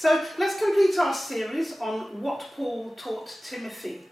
So let's complete our series on what Paul taught Timothy.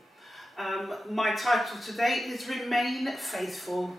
Um, my title today is Remain Faithful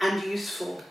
and Useful.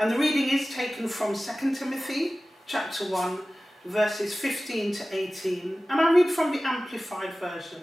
And the reading is taken from 2 Timothy chapter 1, verses 15 to 18. And I read from the Amplified Version.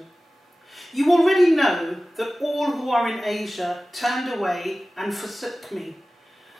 You already know that all who are in Asia turned away and forsook me,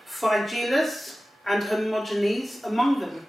Phygelus and Hermogenes among them.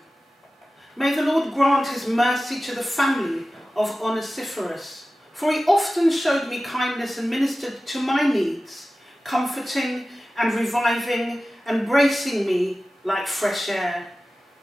May the Lord grant his mercy to the family of Onesiphorus, for he often showed me kindness and ministered to my needs, comforting and reviving and bracing me like fresh air.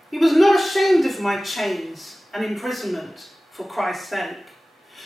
He was not ashamed of my chains and imprisonment for Christ's sake.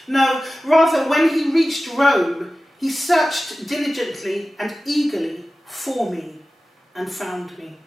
No, rather, when he reached Rome, he searched diligently and eagerly for me and found me.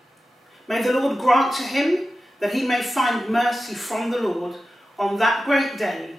May the Lord grant to him that he may find mercy from the Lord on that great day.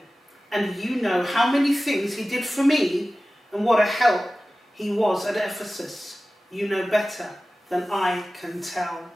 And you know how many things he did for me and what a help he was at Ephesus. You know better than I can tell.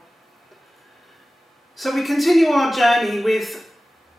So we continue our journey with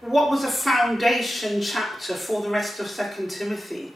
what was a foundation chapter for the rest of 2 Timothy,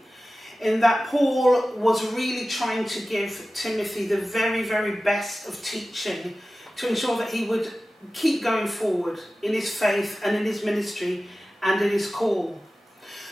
in that Paul was really trying to give Timothy the very, very best of teaching to ensure that he would keep going forward in his faith and in his ministry and in his call.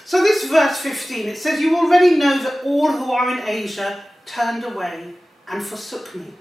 So, this verse 15 it says, You already know that all who are in Asia turned away and forsook me.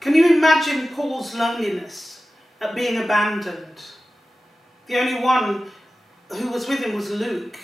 Can you imagine Paul's loneliness at being abandoned? The only one who was with him was Luke.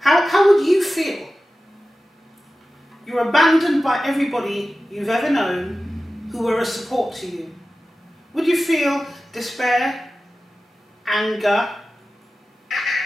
How, how would you feel? You're abandoned by everybody you've ever known who were a support to you. Would you feel despair, anger,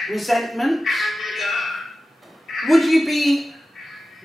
resentment? Would you be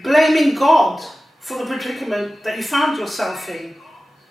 blaming God for the predicament that you found yourself in?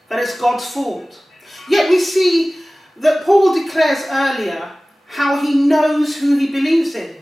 That it's God's fault? Yet we see that Paul declares earlier how he knows who he believes in.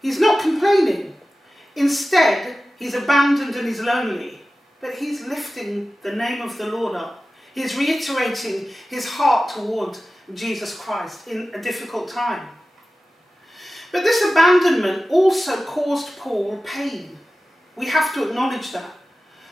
He's not complaining. Instead, he's abandoned and he's lonely, but he's lifting the name of the Lord up. He's reiterating his heart toward Jesus Christ in a difficult time. But this abandonment also caused Paul pain. We have to acknowledge that.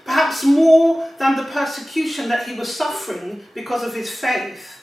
Perhaps more than the persecution that he was suffering because of his faith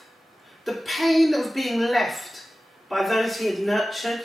the pain of being left by those he had nurtured,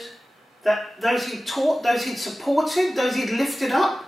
that those he'd taught, those he'd supported, those he'd lifted up.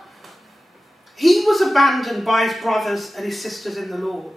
He was abandoned by his brothers and his sisters in the Lord.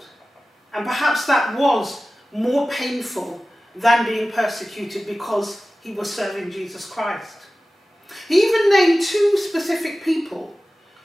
And perhaps that was more painful than being persecuted because he was serving Jesus Christ. He even named two specific people,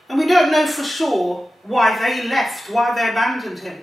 and we don't know for sure why they left, why they abandoned him.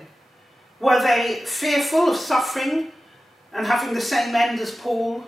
Were they fearful of suffering and having the same end as Paul.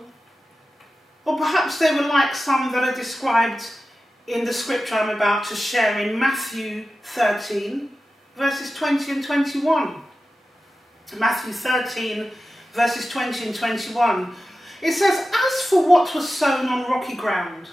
Or perhaps they were like some that are described in the scripture I'm about to share in Matthew 13, verses 20 and 21. Matthew 13, verses 20 and 21. It says, As for what was sown on rocky ground,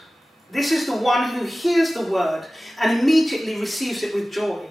this is the one who hears the word and immediately receives it with joy.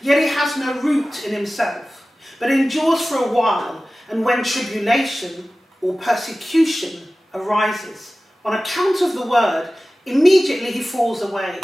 Yet he has no root in himself, but endures for a while. And when tribulation or persecution arises on account of the word, immediately he falls away.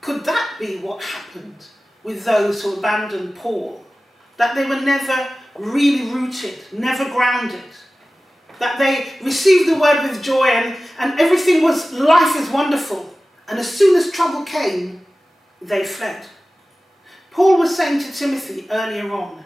Could that be what happened with those who abandoned Paul? That they were never really rooted, never grounded. That they received the word with joy and, and everything was, life is wonderful. And as soon as trouble came, they fled. Paul was saying to Timothy earlier on,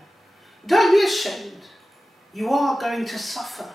don't be ashamed you are going to suffer.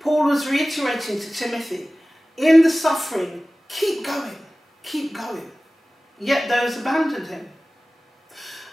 Paul was reiterating to Timothy, in the suffering, keep going, keep going. Yet those abandoned him.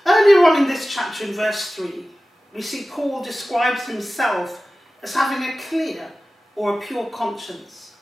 Earlier on in this chapter, in verse 3, we see Paul describes himself as having a clear or a pure conscience.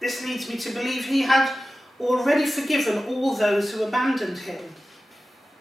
This leads me to believe he had already forgiven all those who abandoned him.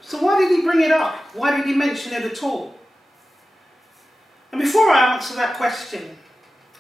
So, why did he bring it up? Why did he mention it at all? And before I answer that question,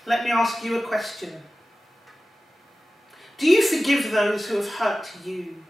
let me ask you a question. Do you forgive those who have hurt you?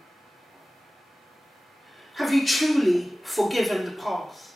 Have you truly forgiven the past?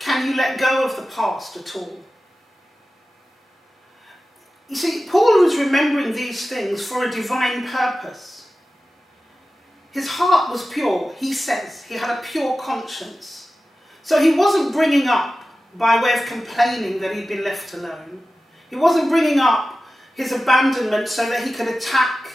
Can you let go of the past at all? You see, Paul was remembering these things for a divine purpose. His heart was pure, he says. He had a pure conscience. So he wasn't bringing up by way of complaining that he'd been left alone. He wasn't bringing up his abandonment so that he could attack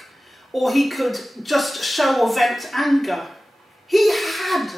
or he could just show or vent anger. He had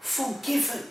forgiven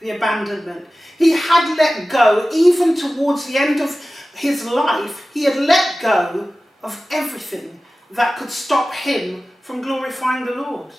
the abandonment. He had let go, even towards the end of his life, he had let go of everything that could stop him from glorifying the Lord.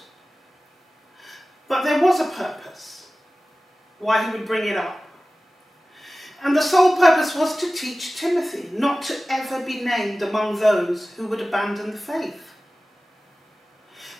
But there was a purpose why he would bring it up. And the sole purpose was to teach Timothy not to ever be named among those who would abandon the faith.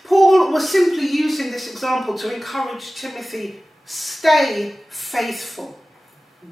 Paul was simply using this example to encourage Timothy stay faithful,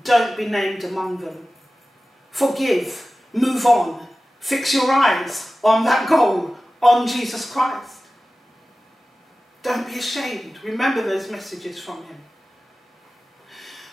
don't be named among them. Forgive, move on, fix your eyes on that goal, on Jesus Christ. Don't be ashamed. Remember those messages from him.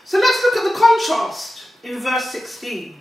So let's look at the contrast in verse 16.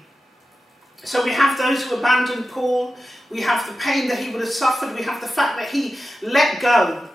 So we have those who abandoned Paul, we have the pain that he would have suffered, we have the fact that he let go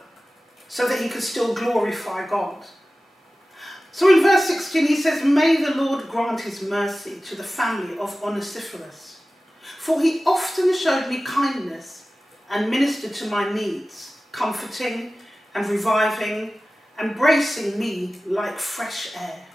so that he could still glorify God. So in verse 16 he says, May the Lord grant his mercy to the family of Onesiphorus, for he often showed me kindness and ministered to my needs, comforting and reviving, embracing me like fresh air.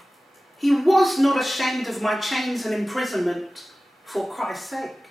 He was not ashamed of my chains and imprisonment for Christ's sake.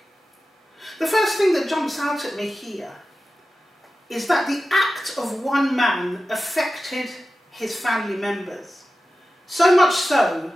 The first thing that jumps out at me here is that the act of one man affected his family members. So much so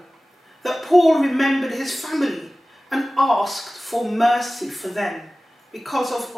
that Paul remembered his family and asked for mercy for them because of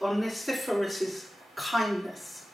Onesiphorus' kindness.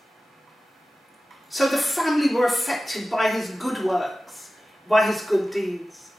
So the family were affected by his good works, by his good deeds.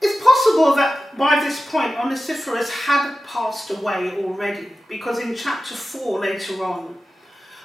It's possible that by this point Onesiphorus had passed away already, because in chapter 4 later on,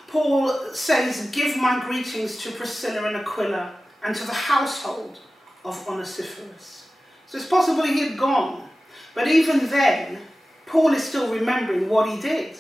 Paul says, Give my greetings to Priscilla and Aquila and to the household of Onesiphorus. So it's possible he had gone, but even then, Paul is still remembering what he did.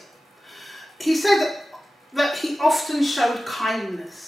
He said that, that he often showed kindness.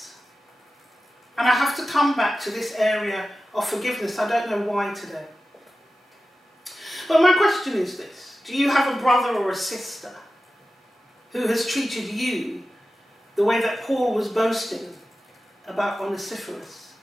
And I have to come back to this area of forgiveness. I don't know why today. But my question is this Do you have a brother or a sister who has treated you the way that Paul was boasting about Onesiphorus?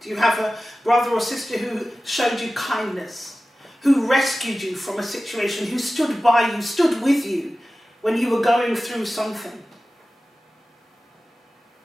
Do you have a brother or sister who showed you kindness, who rescued you from a situation, who stood by you, stood with you when you were going through something?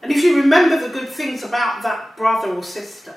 And if you remember the good things about that brother or sister,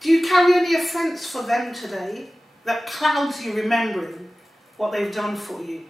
do you carry any offence for them today? that clouds you remembering what they've done for you.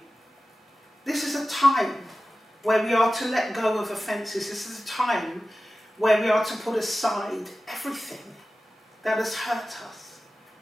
This is a time where we are to let go of offences. This is a time where we are to put aside everything that has hurt us.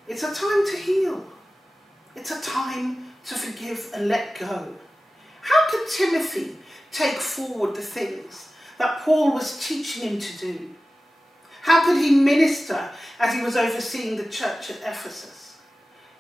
It's a time to heal. It's a time to forgive and let go. How could Timothy take forward the things that Paul was teaching him to do? How could he minister as he was overseeing the church at Ephesus?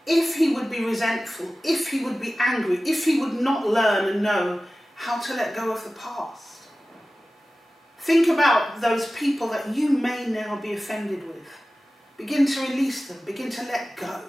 if he would be resentful, if he would be angry, if he would not learn and know how to let go of the past. Think about those people that you may now be offended with. Begin to release them, begin to let go.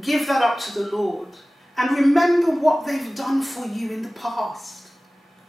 Give that up to the Lord. And remember what they've done for you in the past.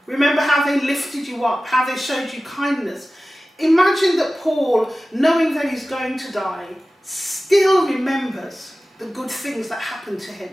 Remember how they lifted you up, how they showed you kindness. Imagine that Paul, knowing that he's going to die, still remembers the good things that happened to him.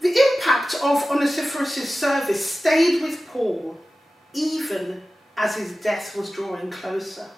The impact of Onesiphorus' service stayed with Paul even as his death was drawing closer.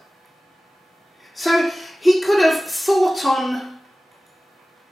So he could have thought on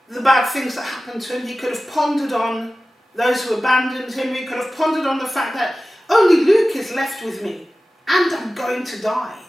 the bad things that happened to him, he could have pondered on those who abandoned him, he could have pondered on the fact that only Luke is left with me and I'm going to die.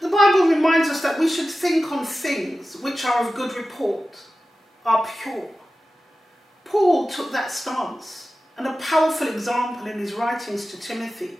The Bible reminds us that we should think on things which are of good report, are pure. Paul took that stance, and a powerful example in his writings to Timothy,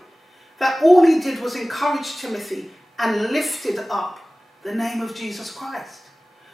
that all he did was encourage Timothy and lifted up the name of Jesus Christ.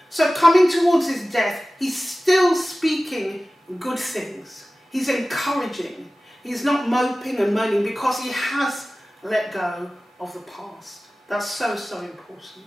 So, coming towards his death, he's still speaking good things. He's encouraging. He's not moping and moaning because he has let go of the past. That's so, so important.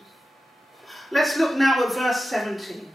Let's look now at verse 17.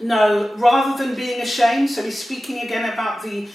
No, rather than being ashamed, so he's speaking again about the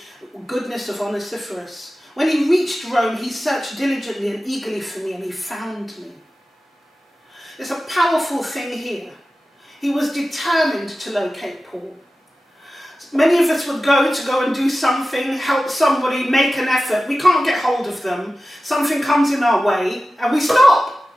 goodness of Onesiphorus. When he reached Rome, he searched diligently and eagerly for me, and he found me. There's a powerful thing here. He was determined to locate Paul. Many of us would go to go and do something, help somebody, make an effort. We can't get hold of them. Something comes in our way, and we stop.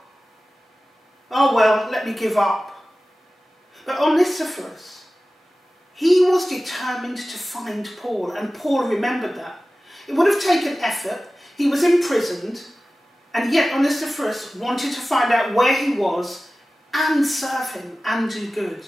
Oh well, let me give up. But Onesiphorus, he was determined to find Paul, and Paul remembered that. It would have taken effort. He was imprisoned, and yet Onesiphorus wanted to find out where he was and serve him and do good.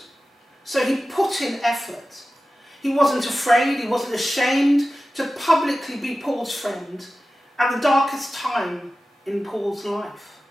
So he put in effort. He wasn't afraid, he wasn't ashamed to publicly be Paul's friend at the darkest time in Paul's life.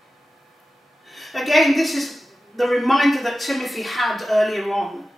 Again, this is the reminder that Timothy had earlier on.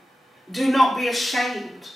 Do not be ashamed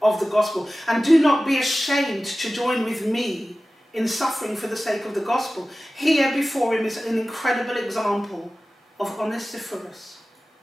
of the gospel, and do not be ashamed to join with me in suffering for the sake of the gospel. Here before him is an incredible example of Onesiphorus,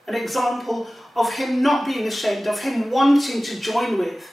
an example of him not being ashamed, of him wanting to join with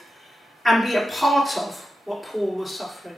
and be a part of what Paul was suffering.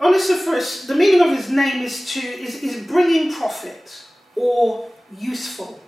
Onesiphorus, the meaning of his name is to is, is bringing profit or useful.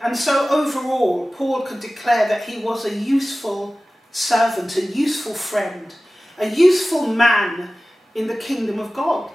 And so overall, Paul could declare that he was a useful servant, a useful friend, a useful man in the kingdom of God.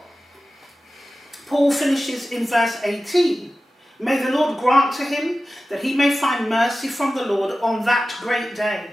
Paul finishes in verse 18 May the Lord grant to him that he may find mercy from the Lord on that great day.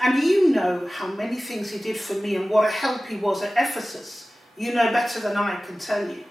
And you know how many things he did for me and what a help he was at Ephesus. You know better than I can tell you.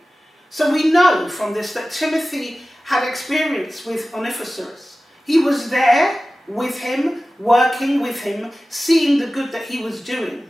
So we know from this that Timothy had experience with Onesiphorus. He was there with him, working with him, seeing the good that he was doing.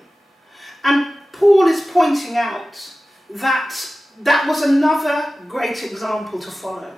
And Paul is pointing out that that was another great example to follow.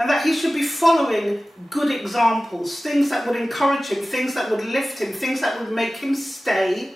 And that he should be following good examples, things that would encourage him, things that would lift him, things that would make him stay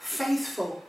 faithful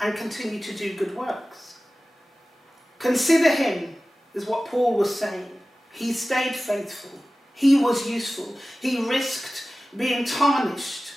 and continue to do good works. Consider him, is what Paul was saying. He stayed faithful. He was useful. He risked being tarnished,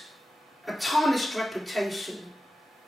a tarnished reputation,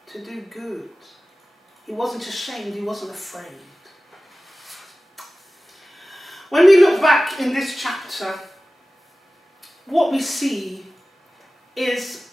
to do good. He wasn't ashamed, he wasn't afraid. When we look back in this chapter, what we see is,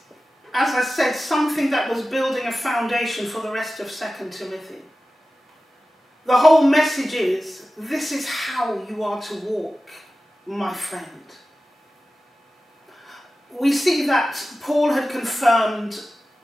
as I said, something that was building a foundation for the rest of 2 Timothy. The whole message is this is how you are to walk, my friend. We see that Paul had confirmed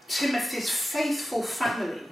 Timothy's faithful family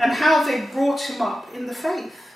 and how they brought him up in the faith.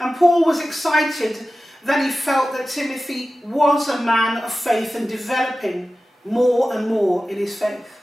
And Paul was excited that he felt that Timothy was a man of faith and developing more and more in his faith.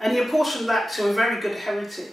And he apportioned that to a very good heritage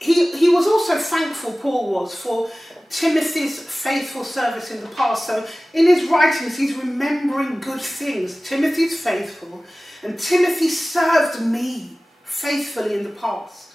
he, he was also thankful, Paul was, for Timothy's faithful service in the past. So in his writings, he's remembering good things. Timothy's faithful, and Timothy served me faithfully in the past.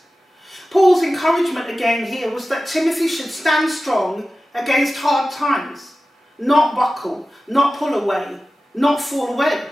Paul's encouragement again here was that Timothy should stand strong against hard times, not buckle, not pull away, not fall away.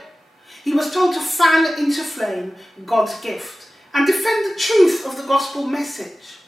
He was told to fan into flame God's gift and defend the truth of the gospel message.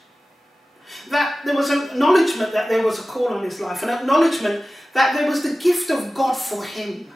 That there was an acknowledgement that there was a call on his life, an acknowledgement that there was the gift of God for him.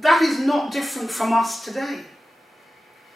That is not different from us today.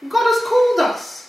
God has called us.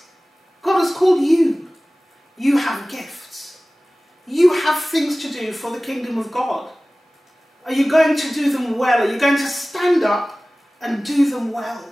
God has called you. You have gifts. You have things to do for the kingdom of God. Are you going to do them well? Are you going to stand up and do them well?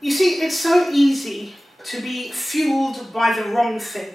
You see, it's so easy to be fueled by the wrong thing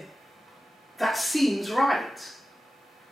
that seems right.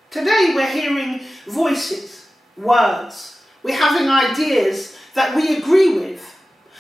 Today we're hearing voices, words, we're having ideas that we agree with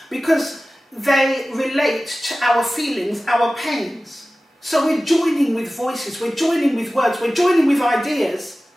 because they relate to our feelings, our pains. So we're joining with voices, we're joining with words, we're joining with ideas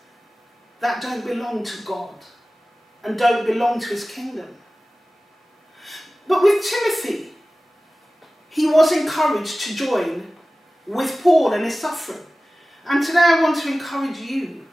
that don't belong to God and don't belong to his kingdom. But with Timothy, he was encouraged to join with Paul and his suffering. And today I want to encourage you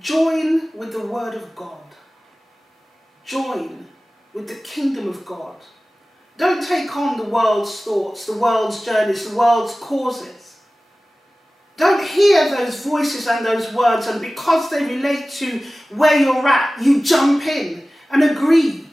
join with the Word of God, join with the kingdom of God. Don't take on the world's thoughts, the world's journeys, the world's causes. Don't hear those voices and those words, and because they relate to where you're at, you jump in and agree.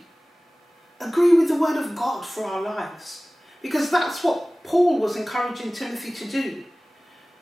Agree with the word of God for our lives. Because that's what Paul was encouraging Timothy to do.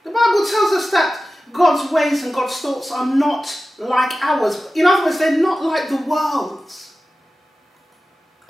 The Bible tells us that God's ways and God's thoughts are not like ours. In other words, they're not like the world's.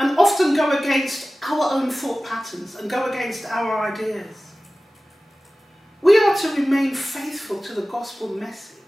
And often go against our own thought patterns and go against our ideas. We are to remain faithful to the gospel message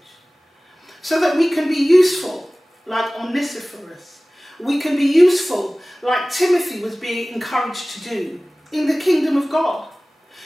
so that we can be useful like Onesiphorus. We can be useful like Timothy was being encouraged to do in the kingdom of God.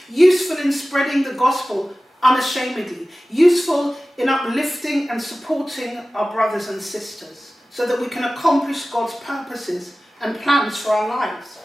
Useful in spreading the gospel unashamedly. Useful in uplifting and supporting our brothers and sisters so that we can accomplish God's purposes and plans for our lives.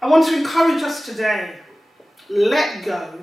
I want to encourage us today let go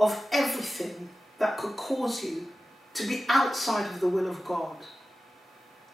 of everything that could cause you to be outside of the will of God.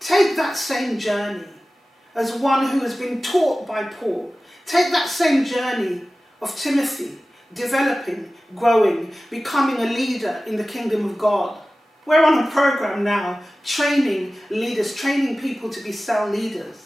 Take that same journey as one who has been taught by Paul. Take that same journey of Timothy, developing, growing, becoming a leader in the kingdom of God. We're on a program now training leaders, training people to be cell leaders.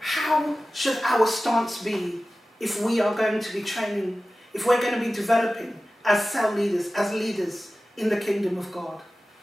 How should our stance be if we are going to be training, if we're going to be developing as cell leaders, as leaders in the kingdom of God?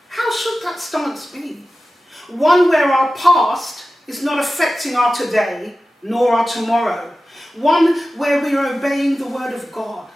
How should that stance be? One where our past is not affecting our today nor our tomorrow. One where we are obeying the word of God,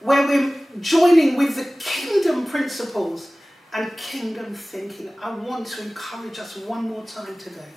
where we're joining with the kingdom principles and kingdom thinking. I want to encourage us one more time today.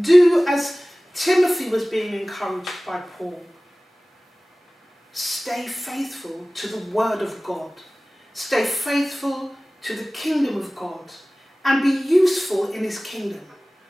Do as Timothy was being encouraged by Paul. Stay faithful to the word of God. Stay faithful to the kingdom of God and be useful in his kingdom.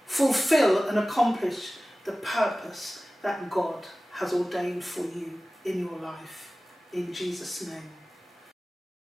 Fulfill and accomplish the purpose that God has ordained for you in your life. In Jesus' name.